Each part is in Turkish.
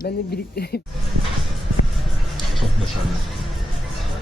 kendi biriktirip Çok başarılı.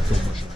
Çok başarılı.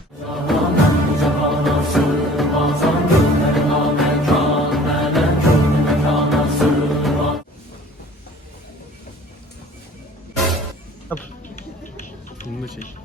Bunu da çek.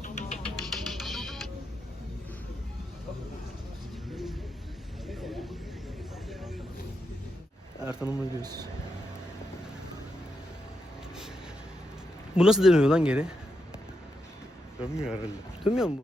Ertan'ımla gidiyoruz. Bu nasıl dönüyor lan geri? Dönmüyor herhalde. Dönmüyor mu bu?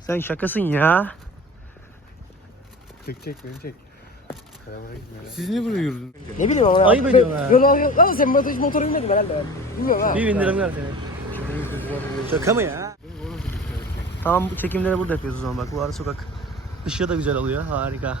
Sen şakasın ya. Çek çek beni çek. Siz niye buraya yürüdünüz? ne bileyim ama ya. Ayıp ediyorsun ha. Yol al lan sen motor, motora binmedin herhalde. Bilmiyorum ha. Bir bindirim ver seni. Şaka mı ya? Tamam bu çekimleri burada yapıyoruz o zaman bak bu ara sokak. Işığı da güzel oluyor harika.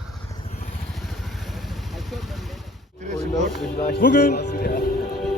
Bugün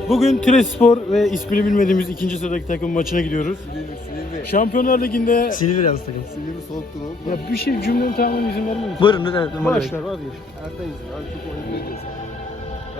Bugün Trespor ve ismini bilmediğimiz ikinci sıradaki takım maçına gidiyoruz. Silivri, Silivri. Şampiyonlar Ligi'nde Silivri takım. Silivri soğuktur oğlum. ya bir şey cümlenin tamamına izin vermiyor musun? Buyurun lütfen. lütfen, Boş ver vazgeç. Ertayız. Artık oyun ne diyorsun?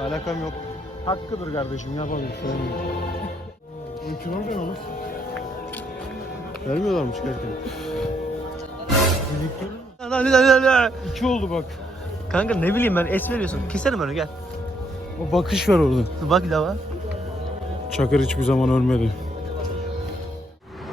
Alakam yok. Hakkıdır kardeşim yapamıyoruz. Mümkün olmuyor mu? Vermiyorlarmış gerçekten. İki oldu bak. Kanka ne bileyim ben es veriyorsun. Keserim onu gel. O bakış var orada. Bak bir daha var. Çakır hiçbir zaman ölmedi.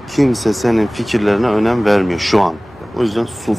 Kimse senin fikirlerine önem vermiyor şu an. O yüzden sus.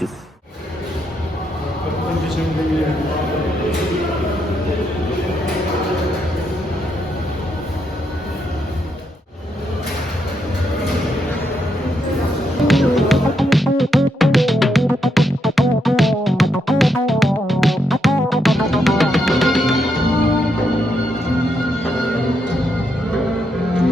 Sus.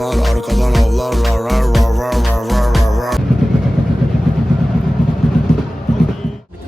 Onlar arkadan avlarlar rar rar rar rar rar rar rar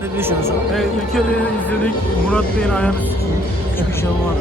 Ne düşünüyorsun? Evet ilk yarıyı izledik. Murat Bey'in ayağını sıkıyor. Küçük bir şey vardı.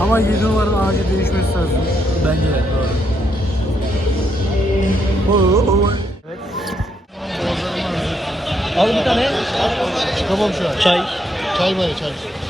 Ama 7 numaranın acil değişmesi lazım. Bence de doğru. Evet. Al bir tane. Çıkamam şu an. Çay. Çay var ya çay.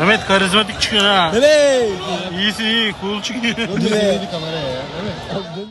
Mehmet karizmatik çıkıyor ha. Evet. İyisin iyi. Cool çıkıyor. Dönmedi kameraya ya. Değil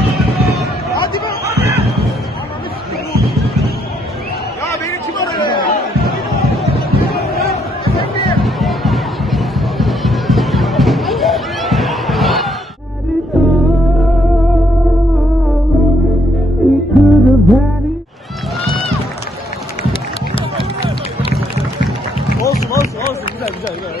Olsun olsun olsun. Güzel güzel güzel.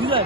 Güzel.